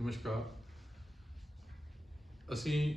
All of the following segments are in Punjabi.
ਨਮਸਕਾਰ। ਅਸੀਂ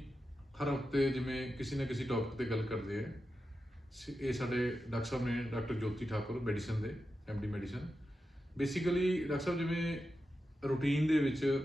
ਹਰ ਹਫ਼ਤੇ ਜਿਵੇਂ ਕਿਸੇ ਨਾ ਕਿਸੇ ਟੌਪਿਕ ਤੇ ਗੱਲ ਕਰਦੇ ਆ। ਸ- ਇਹ ਸਾਡੇ ਡਾਕਟਰ ਸਾਹਿਬ ਨੇ ਡਾਕਟਰ ਜੋਤੀ ਠਾਕੁਰ ਮੈਡੀਸਨ ਦੇ ਐਮਡੀ ਮੈਡੀਸਨ ਬੇਸਿਕਲੀ ਡਾਕਟਰ ਸਾਹਿਬ ਜਿਵੇਂ ਰੂਟੀਨ ਦੇ ਵਿੱਚ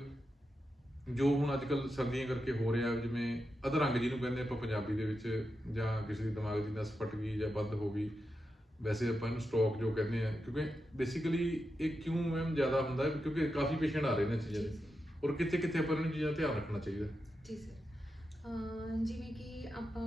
ਜੋ ਹੁਣ ਅੱਜ ਅੱਜਕੱਲ ਸਰਦੀਆਂ ਕਰਕੇ ਹੋ ਰਿਹਾ, ਜਿਵੇਂ ਅਧਰੰਗ ਜਿਹਨੂੰ ਕਹਿੰਦੇ ਆਪਾਂ ਪੰਜਾਬੀ ਦੇ ਵਿੱਚ, ਜਾਂ ਕਿਸੇ ਦੀ ਦਿਮਾਗ ਦੀ ਨਸ ਫਟ ਗਈ ਜਾਂ ਬੰਦ ਹੋ ਗਈ, ਵੈਸੇ ਆਪਾਂ ਇਹਨੂੰ ਸਟ੍ਰੋਕ ਜੋ ਕਹਿੰਦੇ ਆ, ਕਿਉਂਕਿ ਬੇਸਿਕਲੀ ਇਹ ਕਿਉਂ ਮੈਮ ਜ਼ਿਆਦਾ ਹੁੰਦਾ, ਕਿਉਂਕਿ ਕਾਫੀ ਪੇਸ਼ੈਂਟ ਆ ਰਹੇ ਨੇ ਚੀਜ਼ਾਂ ਦੇ। ਔਰ ਕਿੱਥੇ ਕਿੱਥੇ ਆਪਾਂ ਇਹਨਾਂ ਚੀਜ਼ਾਂ ਦਾ ਧਿਆਨ ਰੱਖਣਾ ਚਾਹੀਦਾ? ਜੀ ਸਰ ਜਿਵੇਂ ਕਿ ਆਪਾਂ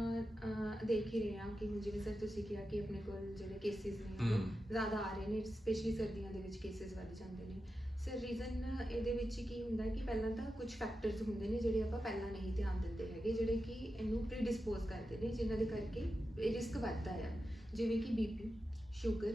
ਦੇਖ ਹੀ ਰਹੇ ਹਾਂ ਕਿ ਹੁਣ ਜਿਵੇਂ ਸਰ ਤੁਸੀਂ ਕਿਹਾ ਕਿ ਆਪਣੇ ਕੋਲ ਜਿਹੜੇ ਕੇਸਿਸ ਨੇ। ਜ਼ਿਆਦਾ ਆ ਰਹੇ ਨੇ ਸਪੈਸ਼ਲੀ ਸਰਦੀਆਂ ਦੇ ਵਿੱਚ ਕੇਸਿਸ ਵੱਧ ਜਾਂਦੇ ਨੇ। ਸਰ ਰੀਜ਼ਨ ਇਹਦੇ ਵਿੱਚ ਕੀ ਹੁੰਦਾ ਹੈ ਕਿ ਪਹਿਲਾਂ ਤਾਂ ਕੁਝ ਫੈਕਟਰਸ ਹੁੰਦੇ ਨੇ ਜਿਹੜੇ ਆਪਾਂ ਪਹਿਲਾਂ ਨਹੀਂ ਧਿਆਨ ਦਿੰਦੇ ਹੈਗੇ ਜਿਹੜੇ ਕਿ ਇਹਨੂੰ ਪ੍ਰੀਡਿਸਪੋਜ਼ ਕਰਦੇ ਨੇ ਜਿਨ੍ਹਾਂ ਦੇ ਕਰਕੇ ਇਹ ਰਿਸਕ ਵੱਧਦਾ ਆ। ਜਿਵੇਂ ਕਿ ਬੀਪੀ ਸ਼ੂਗਰ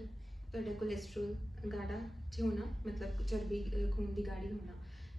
ਤੁਹਾਡਾ ਕੋਲੇਸਟ੍ਰੋਲ ਗਾੜਾ ਹੋਣਾ ਮਤਲਬ ਚਰਬੀ ਖੂਨ ਦੀ ਗਾੜੀ ਹੋਣਾ।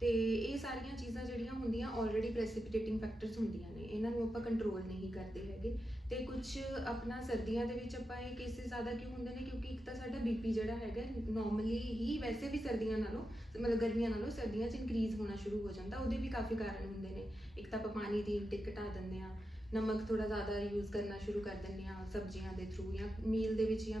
ਤੇ ਇਹ ਸਾਰੀਆਂ ਚੀਜ਼ਾਂ ਜਿਹੜੀਆਂ ਹੁੰਦੀਆਂ ਆਲਰੇਡੀ ਪ੍ਰੈਸਿਪੀਟੇਟਿੰਗ ਫੈਕਟਰਸ ਹੁੰਦੀਆਂ ਨੇ, ਇਹਨਾਂ ਨੂੰ ਆਪਾਂ ਕੰਟਰੋਲ ਨਹੀਂ ਕਰਦੇ ਹੈਗੇ। ਤੇ ਕੁਝ ਆਪਣਾ ਸਰਦੀਆਂ ਦੇ ਵਿੱਚ ਆਪਾਂ ਇਹ ਕੇਸਿਸ ਜ਼ਿਆਦਾ ਕਿਉਂ ਹੁੰਦੇ ਨੇ? ਕਿਉਂਕਿ ਇੱਕ ਤਾਂ ਸਾਡਾ ਬੀਪੀ ਜਿਹੜਾ ਹੈਗਾ ਨਾਰਮਲੀ ਹੀ ਵੈਸੇ ਵੀ ਸਰਦੀਆਂ ਨਾਲੋਂ, ਮਤਲਬ ਗਰਮੀਆਂ ਨਾਲੋਂ ਸਰਦੀਆਂ 'ਚ ਇਨਕਰੀਜ਼ ਹੋਣਾ ਸ਼ੁਰੂ ਹੋ ਜਾਂਦਾ, ਉਹਦੇ ਵੀ ਕਾਫੀ ਕਾਰਨ ਹੁੰਦੇ ਨੇ। ਇੱਕ ਤਾਂ ਆਪਾਂ ਪਾਣੀ ਦੀ ਇਨਟੇਕ ਘਟਾ ਦਿੰਦੇ ਆ ਨਮਕ ਥੋੜਾ ਜ਼ਿਆਦਾ ਯੂਜ਼ ਕਰਨਾ ਸ਼ੁਰੂ ਕਰ ਦਿੰਦੇ ਆ ਸਬਜ਼ੀਆਂ ਦੇ ਥਰੂ ਜਾਂ ਮੀਲ ਦੇ ਵਿੱਚ ਜਾਂ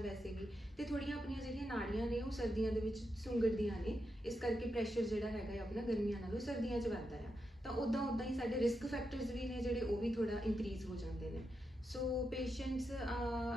ਵੈਸੇ ਵੀ। ਤੇ ਥੋੜੀਆਂ ਆਪਣੀਆਂ ਜਿਹੜੀਆਂ ਨਾੜੀਆਂ ਨੇ ਉਹ ਸਰਦੀਆਂ ਦੇ ਵਿੱਚ ਸੁੰਗੜਦੀਆਂ ਨੇ। ਇਸ ਕਰਕੇ ਪ੍ਰੈਸ਼ਰ ਜਿਹੜਾ ਹੈਗਾ ਹੈ ਆਪਣਾ ਗਰਮੀਆਂ ਨਾਲੋਂ ਸਰਦੀਆਂ 'ਚ ਵੱਧਦਾ ਆ। ਤਾਂ ਉਦਾਂ ਉਦਾਂ ਹੀ ਸਾਡੇ ਰਿਸਕ ਫੈਕਟਰਸ ਵੀ ਨੇ ਜਿਹੜੇ ਉਹ ਵੀ ਥੋੜਾ ਇਨਕਰੀਜ਼ ਹੋ ਜਾਂਦੇ ਨੇ। ਸੋ ਪੇਸ਼ੈਂਟਸ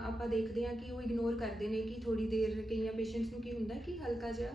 ਆਪਾਂ ਦੇਖਦੇ ਹਾਂ ਕਿ ਉਹ ਇਗਨੋਰ ਕਰਦੇ ਨੇ ਕਿ ਥੋੜੀ ਦੇਰ ਕਈਆਂ ਪੇਸ਼ੈਂਟਸ ਨੂੰ ਕੀ ਹੁੰਦਾ ਕਿ ਹਲਕਾ ਜਿਹਾ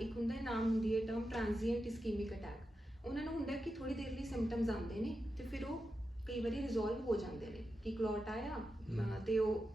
ਇੱਕ ਹੁੰਦਾ ਨਾਮ ਹੁੰਦੀ ਹੈ ਟਰਮ ਟ੍ਰਾਂਜ਼ੀਐਂਟ ਇਸਕੀਮਿਕ ਅਟੈਕ ਉਹਨਾਂ ਨੂੰ ਹੁੰਦਾ ਕਿ ਥੋੜੀ ਦੇਰ ਲਈ ਸਿੰਪਟਮਸ ਆਉਂਦੇ ਨੇ ਤੇ ਫਿਰ ਉਹ ਕਈ ਵਾਰੀ ਰਿਜ਼ੋਲਵ ਹੋ ਜਾਂਦੇ ਨੇ ਕਿ ਕਲੌਟ ਆਇਆ ਅਹ, ਤੇ ਉਹ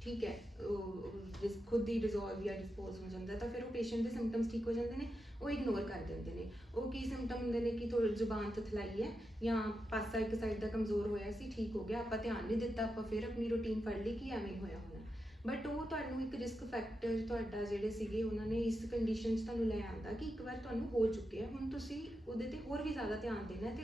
ਠੀਕ ਹੈ ਉਹ ਰਿਸ- ਖੁਦ ਹੀ ਰਿਜ਼ੋਲਵ ਜਾਂ ਡਿਸਪੋਜ਼ ਹੋ ਜਾਂਦਾ ਤਾਂ ਫਿਰ ਉਹ ਪੇਸ਼ੈਂਟ ਦੇ ਸਿੰਪਟਮਸ ਠੀਕ ਹੋ ਜਾਂਦੇ ਨੇ ਉਹ ਇਗਨੋਰ ਕਰ ਦਿੰਦੇ ਨੇ। ਉਹ ਕੀ ਸਿੰਪਟਮ ਹੁੰਦੇ ਨੇ ਕਿ ਥੋੜੀ ਜ਼ੁਬਾਨ ਥਥਲਾਈ ਹੈ ਜਾਂ ਪਾਸਾ ਇੱਕ ਸਾਈਡ ਦਾ ਕਮਜ਼ੋਰ ਹੋਇਆ ਸੀ ਠੀਕ ਹੋ ਗਿਆ ਆਪਾਂ ਧਿਆਨ ਨਹੀਂ ਦਿੱਤਾ ਆਪਾਂ ਫਿਰ ਆਪਣੀ ਰੁਟੀਨ ਫੜ ਲਈ ਕਿ ਐਵੇਂ ਹੀ ਹੋਇਆ ਹੋਣਾ। ਬਟ ਉਹ ਤੁਹਾਨੂੰ ਇੱਕ ਰਿਸਕ ਫੈਕਟਰ ਤੁਹਾਡਾ ਜਿਹੜੇ ਸੀਗੇ, ਉਹਨਾਂ ਨੇ ਇਸ ਕੰਡੀਸ਼ਨ 'ਚ ਤੁਹਾਨੂੰ ਲੈ ਆਂਦਾ ਕਿ ਇੱਕ ਵਾਰ ਤੁਹਾਨੂੰ ਹੋ ਚੁੱਕਿਆ ਹੁਣ ਤੁਸੀਂ ਉਹਦੇ ਤੇ ਹੋਰ ਵੀ ਜ਼ਿਆਦਾ ਧਿਆਨ ਦੇਣਾ ਤੇ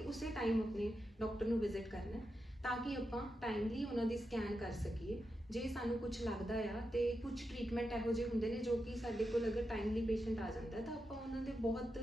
ਉਸੇ ਟਾਈਮ ਆਪਣੇ ਡਾਕਟਰ ਨੂੰ ਵਿਜ਼ਿਟ ਕਰਨਾ ਤਾਂ ਕਿ ਆਪਾਂ ਟਾਈਮਲੀ ਉਹਨਾਂ ਦੀ ਸਕੈਨ ਕਰ ਸਕੀਏ। ਜੇ ਸਾਨੂੰ ਕੁਝ ਲੱਗਦਾ ਆ ਤੇ ਕੁਝ ਟ੍ਰੀਟਮੈਂਟ ਇਹੋ ਜਿਹੇ ਹੁੰਦੇ ਨੇ ਜੋ ਕਿ ਸਾਡੇ ਕੋਲ ਅਗਰ ਟਾਈਮਲੀ ਪੇਸ਼ੈਂਟ ਆ ਜਾਂਦਾ ਤਾਂ ਆਪਾਂ ਉਹਨਾਂ ਦੇ ਬਹੁਤ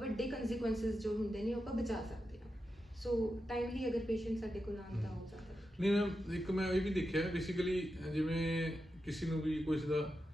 ਵੱਡੇ ਕਨਸੀਕੁਐਂਸਸ ਜੋ ਹੁੰਦੇ ਨੇ ਉਹ ਆਪਾਂ ਬਚਾ ਸਕਦੇ ਹਾਂ। ਸੋ ਟਾਈਮਲੀ ਅਗਰ ਪੇਸ਼ੈਂਟ ਸਾਡੇ ਕੋਲ ਆਉਂਦਾ ਹੋ ਜਾਂਦਾ ਨਹੀਂ ਮੈਂ ਇੱਕ ਮੈਂ ਇਹ ਵੀ ਦੇਖਿਆ ਬੇਸਿਕਲੀ ਜਿਵੇਂ ਕਿਸੇ ਨੂੰ ਵੀ ਕੁਝ ਦਾ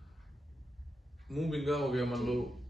ਮੂੰਹ ਵਿੰਗਾ ਹੋ ਗਿਆ ਮੰਨ। ਲਓ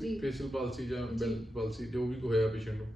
ਜੀ। ਫੇਸ਼ੀਅਲ ਪਾਲਸੀ ਜਾਂ। ਬੈਲ ਪਾਲਸੀ ਜੋ ਵੀ ਹੋਇਆ ਪੇਸ਼ੈਂਟ ਨੂੰ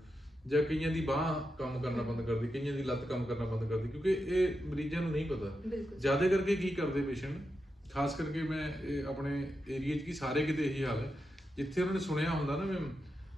ਜਾਂ ਕਈਆਂ ਦੀ ਬਾਹ ਕੰਮ ਕਰਨਾ ਬੰਦ ਕਰਦੀ ਕਈਆਂ ਦੀ ਲੱਤ ਕੰਮ ਕਰਨਾ ਬੰਦ ਕਰਦੀ ਕਿਉਂਕਿ ਇਹ ਮਰੀਜ਼ਾਂ ਨੂੰ ਨਹੀਂ ਪਤਾ ਜ਼ਿਆਦਾ ਕਰਕੇ ਕੀ ਕਰਦੇ ਪੇਸ਼ੈਂਟ ਖਾਸ ਕਰਕੇ ਮੈਂ ਇਹ ਆਪਣੇ ਏਰੀਆ 'ਚ ਕੀ ਸਾਰੇ ਕਿਤੇ ਇਹੀ ਹਾਲ ਹੈ ਜਿੱਥੇ ਉਹਨਾਂ ਨੇ ਸੁਣਿਆ ਹੁੰਦਾ ਨਾ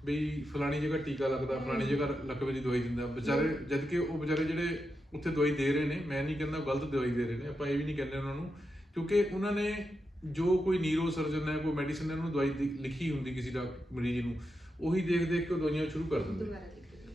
ਵੀ ਫਲਾਣੀ ਜਗ੍ਹਾ ਟੀਕਾ ਲੱਗਦਾ ਫਲਾਣੀ ਜਗ੍ਹਾ ਲਕਵੇ ਦੀ ਦਵਾਈ ਦਿੰਦਾ ਵਿਚਾਰੇ ਜਦ ਕਿ ਉਹ ਵਿਚਾਰੇ ਜਿਹੜੇ ਉੱਥੇ ਦਵਾਈ ਦੇ ਰਹੇ ਨੇ। ਮੈਂ ਨਹੀਂ ਕਹਿੰਦਾ ਗਲਤ ਦਵਾਈ ਦੇ ਰਹੇ ਨੇ। ਆਪਾਂ ਇਹ ਵੀ ਨਹੀਂ ਕਹਿੰਦੇ ਉਹਨਾਂ ਨੂੰ। ਕਿਉਂਕਿ ਉਹਨਾਂ ਨੇ ਜੋ ਕੋਈ ਨੀਰੋ ਸਰਜਨ ਹੈ ਕੋਈ ਮੈਡੀਸਿਨ ਹੈ ਉਹਨੂੰ ਦਵਾਈ ਲਿਖੀ ਹੁੰਦੀ ਕਿਸੇ ਦਾ ਮਰੀਜ਼ ਨੂੰ। ਉਹੀ ਦੇਖ ਦੇਖ ਕੇ ਦਵਾਈਆਂ ਸ਼ੁਰੂ ਕਰ ਦਿੰਦੇ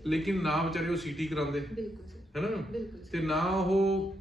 ਲੇਕਿਨ ਨਾ ਵਿਚਾਰੇ ਉਹ ਸੀਟੀ ਕਰਾਉਂਦੇ। ਬਿਲਕੁਲ ਤੇ। ਨਾ ਉਹ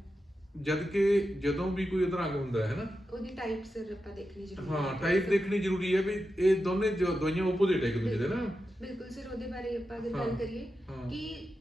ਜਦ ਕਿ ਜਦੋਂ ਵੀ ਕੋਈ ਅਧਰੰਗ ਹੁੰਦਾ ਹੈ ਨਾ? ਉਹਦੀ ਟਾਈਪ ਸਰ ਆਪਾਂ ਦੇਖਣੀ ਜ਼ਰੂਰੀ ਹਾਂ। ਹੈ। ਟਾਈਪ ਦੇਖਣੀ ਜ਼ਰੂਰੀ ਹੈ ਵੀ ਇਹ ਦੋਨੇ ਦਵਾਈਆਂ ਆਪੋਜ਼ਿਟ ਹੈ ਇੱਕ ਦੂਜੇ ਦੇ ਨਾ? ਬਿਲਕੁਲ। ਸਰ ਉਹਦੇ ਬਾਰੇ ਆਪਾਂ ਗੱਲ ਕਰੀਏ। ਕਿ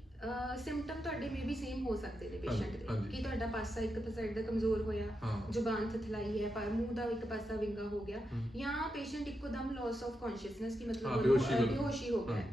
ਸਿੰਪਟਮ ਤੁਹਾਡੇ ਮੇ ਵੀ ਸੇਮ ਹੋ ਸਕਦੇ ਨੇ ਪੇਸ਼ੈਂਟ ਦੇ ਹਾਂਜੀ। ਕਿ ਤੁਹਾਡਾ ਪਾਸਾ ਇੱਕ ਸਾਈਡ ਦਾ ਕਮਜ਼ੋਰ ਹੋਇਆ ਹਾਂ। ਜ਼ੁਬਾਨ ਥਥਲਾਈ ਹੈ ਪਰ ਮੂੰਹ ਦਾ ਇੱਕ ਪਾਸਾ ਵਿੰਗਾ ਹੋ ਗਿਆ ਹਮ। ਜਾਂ ਪੇਸ਼ੈਂਟ ਇੱਕੋਦਮ ਲਾਸ ਆਫ ਕੌਨਸ਼ੀਅਸਨੈਸ ਕਿ ਹਾਂ, ਮਤਲਬ ਬੇਹੋਸ਼ੀ ਹੋ ਗਈ। ਬੇਹੋਸ਼ੀ ਹੋ ਗਿਆ ਹਾਂ।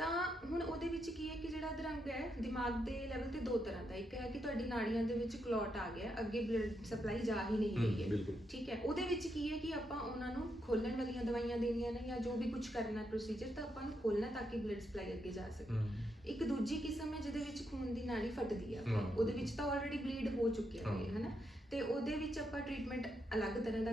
ਤਾਂ ਹੁਣ ਉਹਦੇ ਵਿੱਚ ਕੀ ਹੈ ਕਿ ਜਿਹੜਾ ਅਧਰੰਗ ਹੈ ਦਿਮਾਗ ਦੇ ਲੈਵਲ ਤੇ ਦੋ ਤਰ੍ਹਾਂ ਦਾ ਇੱਕ ਹੈ ਕਿ ਤੁਹਾਡੀ ਨਾੜੀਆਂ ਦੇ ਵਿੱਚ ਕਲੌਟ ਆ ਗਿਆ ਅੱਗੇ ਬਲੱਡ ਸਪਲਾਈ ਜਾ ਹੀ ਨਹੀਂ ਰਹੀ ਹੈ। ਠੀਕ ਹੈ ਉਹਦੇ ਵਿੱਚ ਕੀ ਹੈ ਕਿ ਆਪਾਂ ਉਹਨਾਂ ਨੂੰ ਖੋਲਣ ਵਾਲੀਆਂ ਦਵਾਈਆਂ ਦੇਣੀਆਂ ਨੇ ਜਾਂ ਜੋ ਵੀ ਕੁਝ ਕਰਨਾ ਪ੍ਰੋਸੀਜਰ ਤਾਂ ਆਪਾਂ ਨੂੰ ਖੋਲਣਾ ਤਾਂ ਕਿ ਬਲੱਡ ਸਪਲਾਈ ਅੱਗੇ ਜਾ ਸਕੇ। ਇੱਕ ਦੂਜੀ ਕਿਸਮ ਹੈ ਜਿਹਦੇ ਵਿੱਚ ਖੂਨ ਦੀ ਨਾੜੀ ਫਟਦੀ ਆ ਹਾਂ। ਉਹਦੇ ਵਿੱਚ ਤਾਂ ਆਲਰੇਡੀ ਬਲੀਡ ਹੋ ਚੁੱਕਿਆ ਹਾਂ। ਹੈ ਹਨਾ ਤੇ ਉਹਦੇ ਵਿੱਚ ਆਪਾਂ ਟ੍ਰੀਟਮੈਂਟ ਅਲੱਗ ਤਰ੍ਹਾਂ ਦਾ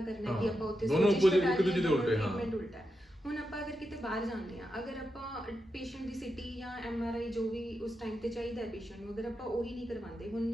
ਕਰਨਾ। ਕਿ ਆਪਾਂ ਉੱਥੇ ਦੋਨੋਂ ਇੱਕ ਦੂਜੇ ਦੇ ਲਈਏ, ਉਲਟੇ, ਹਾਂ। treatment ਉਲਟਾ ਹੈ। ਹੁਣ ਆਪਾਂ ਅਗਰ ਕਿਤੇ ਬਾਹਰ ਜਾਂਦੇ ਆ ਅਗਰ ਆਪਾਂ ਪੇਸ਼ੈਂਟ ਦੀ ਸਿਟੀ ਜਾਂ ਐਮਆਰਆਈ ਜੋ ਵੀ ਉਸ ਟਾਈਮ ਤੇ ਚਾਹੀਦਾ ਹੈ ਪੇਸ਼ੈਂਟ ਨੂੰ ਅਗਰ ਆਪਾਂ ਉਹੀ ਨਹੀਂ ਕਰਵਾਉਂਦੇ ਹੁਣ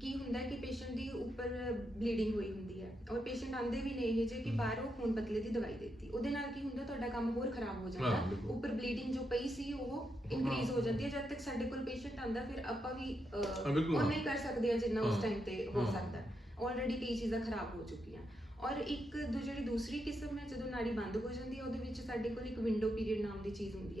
ਕੀ ਹੁੰਦਾ ਕਿ ਪੇਸ਼ੈਂਟ ਦੀ ਉੱਪਰ ਬਲੀਡਿੰਗ ਹੋਈ ਹੁੰਦੀ ਹੈ ਔਰ ਪੇਸ਼ੈਂਟ ਆਂਦੇ ਵੀ ਨੇ ਇਹ ਜੇ ਕਿ ਬਾਹਰੋਂ ਖੂਨ ਪਤਲੇ ਦੀ ਦਵਾਈ ਦਿੱਤੀ ਉਹਦੇ ਨਾਲ ਕੀ ਹੁੰਦਾ ਤੁਹਾਡਾ ਕੰਮ ਹੋਰ ਖਰਾਬ ਹੋ ਹਾਂ, ਜਾਂਦਾ ਬਿਲਕੁਲ। ਉੱਪਰ ਬਲੀਡਿੰਗ ਜੋ ਪਈ ਸੀ ਉਹ ਇਨਕਰੀਜ਼ ਹੋ ਜਾਂਦੀ ਹੈ ਜਦ ਤੱਕ ਸਾਡੇ ਕੋਲ ਪੇਸ਼ੈਂਟ ਆਂਦਾ ਫਿਰ ਆਪਾਂ ਵੀ ਅਹ, ਹਾਂ, ਬਿਲਕੁਲ, ਉਹ ਹਾਂ। ਨਹੀਂ ਕਰ ਸਕਦੇ ਆ ਜਿੰਨਾ ਉਸ ਹਾਂ, ਟਾਈਮ ਤੇ ਹੋ ਹਾਂ। ਸਕਦਾ ਆਲਰੇਡੀ ਕਈ ਚੀਜ਼ਾਂ ਖਰਾਬ ਹੋ ਚੁੱਕੀਆਂ ਔਰ ਇੱਕ ਦੂ- ਜਿਹੜੀ ਦੂਸਰੀ ਕਿਸਮ ਹੈ ਜਦੋਂ ਨਾੜੀ ਬੰਦ ਹੋ ਜਾਂਦੀ ਹੈ ਉਹਦੇ ਵਿੱਚ ਸਾਡੇ ਕੋਲ ਇੱਕ ਵਿੰਡੋ ਪੀਰੀਅਡ ਨਾਮ ਦੀ ਚੀਜ਼ ਹੁੰਦੀ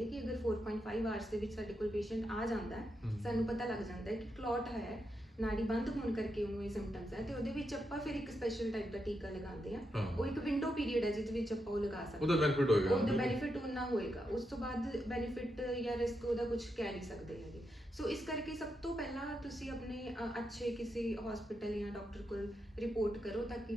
ਹੈ ਕਿ ਅਗਰ 4.5 ਆਵਰਸ ਦੇ ਵਿੱਚ ਸਾਡੇ ਕੋਲ ਪੇਸ਼ੈਂਟ ਆ ਜਾਂਦਾ ਹੈ। ਸਾਨੂੰ ਪਤਾ ਲੱਗ ਜਾਂਦਾ ਹੈ ਕਿ ਕਲੌਟ ਹੈ ਨਾੜੀ ਬੰਦ ਹੋਣ ਕਰਕੇ ਉਹਨੂੰ ਇਹ ਸਿੰਪਟਮਸ ਹੈ ਤੇ ਉਹਦੇ ਵਿੱਚ ਆਪਾਂ ਫਿਰ ਇੱਕ ਸਪੈਸ਼ਲ ਟਾਈਪ ਦਾ ਟੀਕਾ ਲਗਾਉਂਦੇ ਆ ਉਹ ਇੱਕ ਵਿੰਡੋ ਪੀਰੀਅਡ ਹੈ ਜਿਹਦੇ ਵਿੱਚ ਆਪਾਂ ਉਹ ਲਗਾ ਸਕਦੇ ਉਹਦਾ ਬੈਨੀਫਿਟ ਹੋਏਗਾ ਉਹਦਾ। ਬੈਨੀਫਿਟ ਉਹਨਾਂ ਹੋਏਗਾ। ਉਸ ਤੋਂ ਬਾਅਦ ਬੈਨੀਫਿਟ ਜਾਂ ਰਿਸਕ ਉਹਦਾ ਕੁਝ ਕਹਿ ਨਹੀਂ ਸਕਦੇ ਹੈਗੇ। ਸੋ ਇਸ ਕਰਕੇ ਸਭ ਤੋਂ ਪਹਿਲਾਂ ਤੁਸੀਂ ਆਪਣੇ ਅ, ਅੱਛੇ ਕਿਸੇ ਹਸਪੀਟਲ ਜਾਂ ਡਾਕਟਰ ਕੋਲ ਰਿਪੋਰਟ ਕਰੋ ਤਾਂ ਕਿ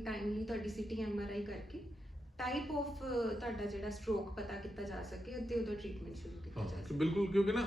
ਟਾਈਮਲੀ ਤੁਹਾਡੀ ਸਿਟੀ ਐਮਆਰਆਈ ਕਰਕੇ ਟਾਈਪ ਆਫ ਤੁਹਾਡਾ ਜਿਹੜਾ ਸਟ੍ਰੋਕ ਪਤਾ ਕੀਤਾ ਜਾ ਸਕੇ ਅਤੇ ਉਹਦਾ ਟ੍ਰੀਟਮੈਂਟ ਸ਼ੁਰੂ ਕੀਤਾ ਹਾਂ ਜਾ ਕਿ ਸਕੇ। ਬਿਲਕੁਲ ਕਿਉਂਕਿ ਨਾ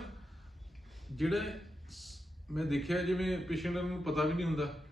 ਜਿਹੜਾ ਸ- ਮੈਂ ਦੇਖਿਆ ਜਿਵੇਂ ਪੇਸ਼ੈਂਟ ਨੂੰ ਪਤਾ ਵੀ ਨਹੀਂ ਹੁੰਦਾ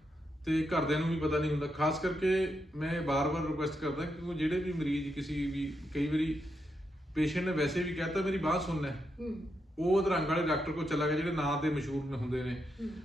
ਤੇ ਘਰਦਿਆਂ ਨੂੰ ਵੀ ਪਤਾ ਨਹੀਂ ਹੁੰਦਾ। ਖਾਸ ਕਰਕੇ ਮੈਂ ਬਾਰ-ਬਾਰ ਰਿਕੁਐਸਟ ਕਰਦਾ ਕਿ ਜਿਹੜੇ ਵੀ ਮਰੀਜ਼ ਕਿਸੇ ਵੀ ਕਈ ਵਾਰੀ ਪੇਸ਼ੈਂਟ ਨੇ ਵੈਸੇ ਵੀ ਕਹਿਤਾ ਮੇਰੀ ਬਾਤ ਸੁਣਨਾ ਹੈ। ਹੂੰ। ਉਹ ਅਧਰੰਗ ਵਾਲੇ ਡਾਕਟਰ ਕੋਲ ਚਲਾ ਗਿਆ ਜਿਹੜੇ ਨਾਂ ਤੇ ਮਸ਼ਹੂਰ ਨੇ ਹੁੰਦੇ ਨੇ।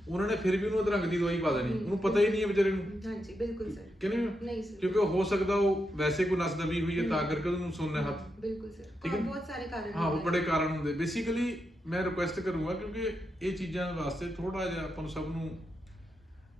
ਉਹਨਾਂ ਨੇ ਫਿਰ ਵੀ ਉਹਨੂੰ ਅਧਰੰਗ ਦੀ ਦਵਾਈ ਪਾ ਦੇਣੀ। ਉਹਨੂੰ ਪਤਾ ਹੀ ਨਹੀਂ ਹੈ ਵਿਚਾਰੇ ਨੂੰ। ਹਾਂਜੀ ਬਿਲਕੁਲ ਸਰ। ਕਿ ਨਹੀਂ? ਸਰ। ਕਿਉਂਕਿ ਹੋ ਸਕਦਾ ਉਹ ਵੈਸੇ ਕੋਈ ਨਸ ਦਬੀ ਹੋਈ ਹੈ ਤਾਂ ਕਰਕੇ ਉਹਨੂੰ ਸੁਣਨਾ ਹੱਥ। ਬਿਲਕੁਲ ਸਰ। ਠੀਕ ਹੈ। ਬਹੁਤ ਸਾਰੇ ਕਾਰਨ ਹਾਂ ਉਹ ਬੜੇ ਕਾਰਨ ਹੁੰਦੇ। ਬੇਸਿਕਲੀ ਮੈਂ ਰਿਕੁਐਸਟ ਕਰੂੰਗਾ ਕਿਉਂਕਿ ਇਹ ਚੀਜ਼ਾਂ ਵਾਸਤੇ ਥੋੜਾ ਜਿਹਾ ਆਪਾਂ ਨੂੰ ਸਭ ਨੂੰ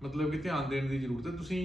ਮਤਲਬ ਕਿ ਧਿਆਨ ਦੇਣ ਦੀ ਜ਼ਰੂਰਤ ਹੈ। ਤੁਸੀਂ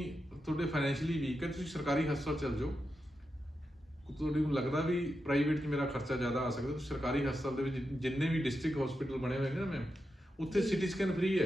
ਤੁਹਾਡੇ ਫਾਈਨੈਂਸ਼ੀਅਲੀ ਵੀਕ ਹੈ ਤੁਸੀਂ ਸਰਕਾਰੀ ਹਸਪਤਾਲ ਚਲ ਜਾਓ। ਤੁਹਾਡੇ ਨੂੰ ਲੱਗਦਾ ਵੀ ਪ੍ਰਾਈਵੇਟ 'ਚ ਮੇਰਾ ਖਰਚਾ ਜ਼ਿਆਦਾ ਆ ਸਕਦਾ ਸਰਕਾਰੀ ਹਸਪਤਾਲ ਦੇ ਵਿੱਚ ਜਿੰਨੇ ਵੀ ਡਿਸਟ੍ਰਿਕਟ ਹਸਪੀਟਲ ਬਣੇ ਹੋਏ ਨੇ ਨਾ ਮੈਮ ਉੱਥੇ। ਸਿਟੀ ਸਕੈਨ ਫ੍ਰੀ ਹੈ।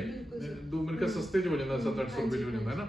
ਦੋ ਮਿੰਟ ਕਾ ਸਸਤੇ 'ਚ ਹੋ ਜਾਂਦਾ 7-800 ਰੁਪਏ 'ਚ ਹੋ ਜਾਂਦਾ ਹੈ ਨਾ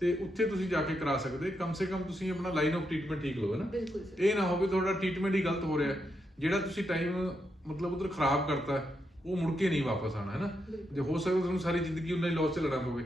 ਤੇ ਉੱਥੇ ਤੁਸੀਂ ਜਾ ਕੇ ਕਰਾ ਸਕਦੇ ਕਮ ਸੇ ਕਮ ਤੁਸੀਂ ਆਪਣਾ ਲਾਈਨ ਆਫ ਟ੍ਰੀਟਮੈਂਟ ਠੀਕ ਲਓ ਹੈ ਨਾ ਇਹ ਨਾ ਹੋਵੇ ਤੁਹਾਡਾ ਟ੍ਰੀਟਮੈਂਟ ਹੀ ਗਲਤ ਹੋ ਰਿਹਾ। ਜਿਹੜਾ ਤੁਸੀਂ ਟਾਈਮ ਮਤਲਬ ਉਧਰ ਖਰਾਬ ਕਰਤਾ ਉਹ ਮੁੜ ਕੇ ਨਹੀਂ ਵਾਪਸ ਆਣਾ ਹੈ ਨਾ। ਜੇ ਹੋ ਸਕਦਾ ਤੁਹਾਨੂੰ ਸਾਰੀ ਜ਼ਿੰਦਗੀ ਉਹਨਾਂ ਹੀ ਲਾਸ ਚ ਲੜਨਾ ਪਵੇ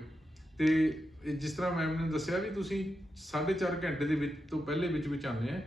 ਤੇ ਜਿਸ ਤਰ੍ਹਾਂ ਮੈਮ ਨੇ ਦੱਸਿਆ ਵੀ ਤੁਸੀਂ 4.5 ਘੰਟੇ ਦੇ ਵਿੱਚ ਤੋਂ ਪਹਿਲੇ ਵਿੱਚ ਵਿੱਚ ਆਉਂਦੇ ਆ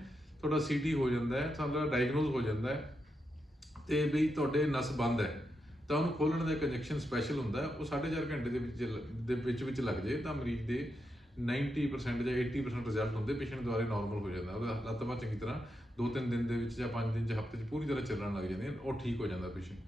ਤੁਹਾਡਾ ਸੀਟੀ ਹੋ ਜਾਂਦਾ ਹੈ ਤੁਹਾਡਾ ਡਾਇਗਨੋਸ ਹੋ ਜਾਂਦਾ ਹੈ ਤੇ ਵੀ ਤੁਹਾਡੇ ਨਸ ਬੰਦ ਹੈ। ਤਾਂ ਉਹਨੂੰ ਖੋਲਣ ਦਾ ਇੱਕ ਇੰਜੈਕਸ਼ਨ ਸਪੈਸ਼ਲ ਹੁੰਦਾ ਹੈ। ਉਹ 4.5 ਘੰਟੇ ਦੇ ਵਿੱਚ ਜੇ ਲ- ਦੇ ਵਿੱਚ ਵਿੱਚ ਲੱਗ ਜੇ ਤਾਂ ਮਰੀਜ਼ ਦੇ 90% ਜਾਂ 80% ਰਿਜ਼ਲਟ ਹੁੰਦੇ ਪੇਸ਼ੈਂਟ ਦੁਆਰੇ ਨਾਰਮਲ ਹੋ ਜਾਂਦਾ। ਉਹਦਾ ਲੱਤ ਬਾਂਹ ਚੰਗੀ ਤਰ੍ਹਾਂ ਦੋ ਤਿੰਨ ਦਿਨ ਦੇ ਵਿੱਚ ਜਾਂ ਪੰਜ ਦਿਨ ਜਾਂ ਹਫ਼ਤੇ ਚ ਪੂਰੀ ਤਰ੍ਹਾਂ ਚੱਲਣ ਲੱਗ ਜਾਂਦੇ ਉਹ ਠੀਕ ਹੋ ਜਾਂਦਾ ਪੇਸ਼ੈਂਟ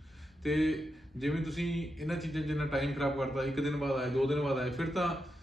ਤੇ ਜਿਵੇਂ ਤੁਸੀਂ ਇਹਨਾਂ ਚੀਜ਼ਾਂ 'ਚ ਜਿੰਨਾ ਟਾਈਮ ਖਰਾਬ ਕਰਤਾ, ਇੱਕ ਦਿਨ ਬਾਅਦ ਆਏ ਦੋ ਦਿਨ ਬਾਅਦ ਆਏ ਫਿਰ ਤਾਂ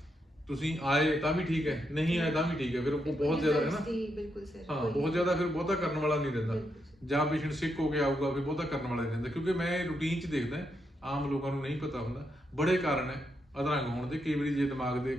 ਤੁਸੀਂ ਆਏ ਤਾਂ ਵੀ ਠੀਕ ਹੈ ਨਹੀਂ ਆਏ ਤਾਂ ਵੀ ਠੀਕ ਹੈ ਫਿਰ ਉਹ ਬਹੁਤ ਜ਼ਿਆਦਾ ਹੈ ਨਾ। ਜੀ ਬਿਲਕੁਲ ਸਰ ਹਾਂ ਬਹੁਤ ਜ਼ਿਆਦਾ ਫਿਰ ਬਹੁਤਾ ਕਰਨ ਵਾਲਾ ਨਹੀਂ ਰਹਿੰਦਾ। ਜਾਂ ਪੇਸ਼ੈਂਟ ਸਿੱਕ ਹੋ ਕੇ ਆਊਗਾ ਫਿਰ ਬਹੁਤਾ ਕਰਨ ਵਾਲਾ ਨਹੀਂ ਰਹਿੰਦਾ। ਕਿਉਂਕਿ ਮੈਂ ਰੂਟੀਨ 'ਚ ਦੇਖਦਾ ਆਮ ਲੋਕਾਂ ਨੂੰ ਨਹੀਂ ਪਤਾ ਹੁੰਦਾ। ਬੜੇ ਕਾਰਨ ਹੈ ਅਧਰੰਗ ਹੋਣ ਦੇ। ਕਈ ਵਾਰੀ ਜੇ ਦਿਮਾਗ ਦੇ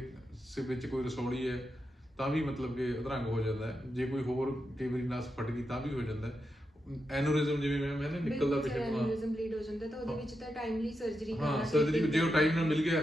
ਵਿੱਚ ਕੋਈ ਰਸੌਲੀ ਹੈ ਤਾਂ ਵੀ ਮਤਲਬ ਕਿ ਅਧਰੰਗ ਹੋ ਜਾਂਦਾ ਹੈ। ਜੇ ਕੋਈ ਹੋਰ ਕਈ ਵਾਰੀ ਨਸ ਫਟ ਗਈ ਤਾਂ ਵੀ ਹੋ ਜਾਂਦਾ ਹੈ। ਐਨੋਰਿਜ਼ਮ ਜਿਵੇਂ ਮੈਂ ਮੈਂ ਨਾ ਨਿਕਲਦਾ ਪੇਸ਼ੈਂਟ ਐਨਿਊਰਿਜ਼ਮ ਬਲੀਡ ਹੋ। ਜਾਂਦਾ ਤਾਂ ਉਹਦੇ ਵਿੱਚ ਤਾਂ ਟਾਈਮਲੀ ਸਰਜਰੀ ਹਾਂ ਸਰਜਰੀ ਜੇ ਉਹ ਟਾਈਮ ਨਾਲ ਮਿਲ ਗਿਆ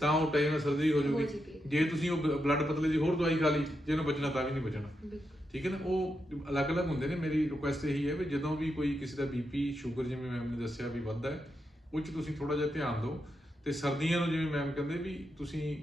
ਤਾਂ ਉਹ ਟਾਈਮ ਨਾਲ ਸਰਜਰੀ ਹੋ ਹੋ ਜੂਗੀ। ਜੇ ਤੁਸੀਂ ਉਹ ਬਲੱਡ ਪਤਲੇ ਦੀ ਹੋਰ ਦਵਾਈ ਖਾ ਲਈ ਜੇ ਉਹਨੂੰ ਬਚਣਾ ਤਾਂ ਵੀ ਨਹੀਂ ਬਚਣਾ। ਠੀਕ ਹੈ ਨਾ? ਉਹ ਅਲੱਗ-ਅਲੱਗ ਹੁੰਦੇ ਨੇ। ਮੇਰੀ ਰਿਕੁਐਸਟ ਇਹੀ ਹੈ ਵੀ ਜਦੋਂ ਵੀ ਕੋਈ ਕਿਸੇ ਦਾ ਬੀਪੀ ਸ਼ੂਗਰ ਜਿਵੇਂ ਮੈਮ ਨੇ ਦੱਸਿਆ ਵੀ ਵੱਧਦਾ ਹੈ ਉਹ 'ਚ ਤੁਸੀਂ ਥੋੜਾ ਜਿਹਾ ਧਿਆਨ ਦਿਓ। ਤੇ ਸਰਦੀਆਂ ਨੂੰ ਜਿਵੇਂ ਮੈਮ ਕਹਿੰਦੇ ਵੀ ਤੁਸੀਂ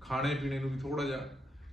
ਖਾਣੇ ਪੀਣੇ ਨੂੰ ਵੀ ਥੋੜਾ ਜਿਹਾ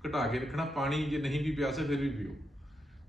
ਘਟਾ ਕੇ ਰੱਖਣਾ। ਪਾਣੀ ਜੇ ਨਹੀਂ ਵੀ ਪਿਆਸ ਹੈ ਫਿਰ ਵੀ ਪੀਓ।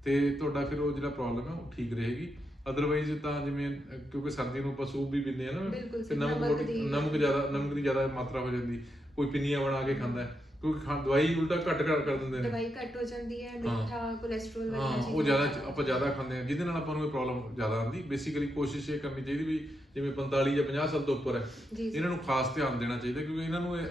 ਤੇ ਤੁਹਾਡਾ ਫਿਰ ਉਹ ਜਿਹੜਾ ਪ੍ਰੋਬਲਮ ਹੈ ਉਹ ਠੀਕ ਰਹੇਗੀ। ਅਦਰਵਾਈਜ਼ ਤਾਂ ਜਿਵੇਂ ਕਿਉਂਕਿ ਸਰਦੀ ਨੂੰ ਆਪਾਂ ਸੂਪ ਵੀ ਪੀਂਦੇ ਆ ਨਾ ਬਿਲਕੁਲ ਤੇ ਨਮਕ ਨਮਕ ਜ਼ਿਆਦਾ ਨਮਕ ਦੀ ਜ਼ਿਆਦਾ ਮਾਤਰਾ ਹੋ ਜਾਂਦੀ। ਕੋਈ ਪਿੰਨੀਆਂ ਬਣਾ ਕੇ ਖਾਂਦਾ ਹੈ ਕਿਉਂਕਿ ਖਾ- ਦਵਾਈ ਉਲਟਾ ਘੱਟ ਘੱਟ ਕਰ ਦਿੰਦੇ ਨੇ। ਦਵਾਈ ਘੱਟ ਹੋ ਜਾਂਦੀ ਹੈ। ਮਿੱਠਾ ਕੋਲੇਸਟ੍ਰੋਲ ਵਾਲੀਆਂ ਹਾਂ ਚੀਜ਼ਾਂ। ਉਹ ਜ਼ਿਆਦਾ ਆਪਾਂ ਜ਼ਿਆਦਾ ਖਾਂਦੇ ਆ ਜਿਹਦੇ ਨਾਲ ਆਪਾਂ ਨੂੰ ਇਹ ਪ੍ਰੋਬਲਮ ਜ਼ਿਆਦਾ ਆਉਂਦੀ। ਬੇਸਿਕਲੀ ਕੋਸ਼ਿਸ਼ ਇਹ ਕਰਨੀ ਚਾਹੀਦੀ ਵੀ ਜਿਵੇਂ 45 ਜਾਂ 50 ਸਾਲ ਤੋਂ ਉੱਪਰ ਹੈ। ਇਹਨਾਂ ਨੂੰ ਖਾਸ ਧਿਆਨ ਦੇਣਾ ਚਾਹੀਦਾ ਕਿਉਂਕਿ ਇਹਨਾਂ ਨੂੰ ਇਹ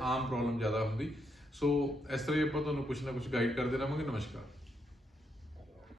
ਆਮ ਪ੍ਰੋਬਲਮ ਜ਼ਿਆਦਾ ਹੁੰਦੀ। ਸੋ ਇਸ ਤਰ੍ਹਾਂ ਹੀ ਆਪਾਂ ਤੁਹਾਨੂੰ ਕੁਝ ਨਾ ਕੁਝ ਗਾਈਡ ਕਰਦੇ ਰਹਾਂਗੇ। ਨਮਸਕਾਰ।